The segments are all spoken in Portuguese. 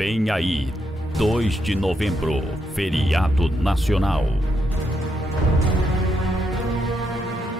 Vem aí, 2 de novembro, feriado nacional.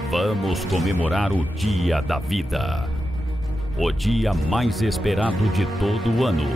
Vamos comemorar o Dia da Vida. O dia mais esperado de todo o ano.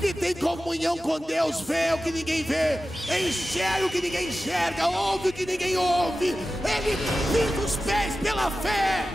Que tem comunhão com Deus, vê o que ninguém vê, enxerga o que ninguém enxerga, ouve o que ninguém ouve. Ele pinta os pés pela fé.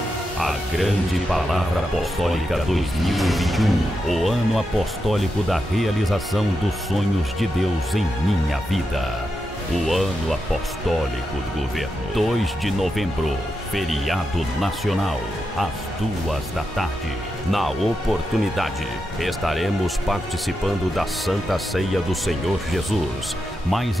A Grande Palavra Apostólica 2021, o ano apostólico da realização dos sonhos de Deus em minha vida. O ano apostólico do governo. 2 de novembro, feriado nacional, às duas da tarde. Na oportunidade, estaremos participando da Santa Ceia do Senhor Jesus. Mais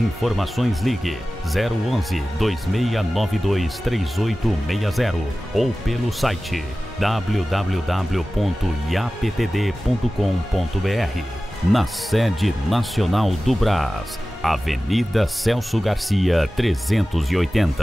informações ligue 011 2692 3860 ou pelo site www.iaptd.com.br. Na sede nacional do Brás, Avenida Celso Garcia 380.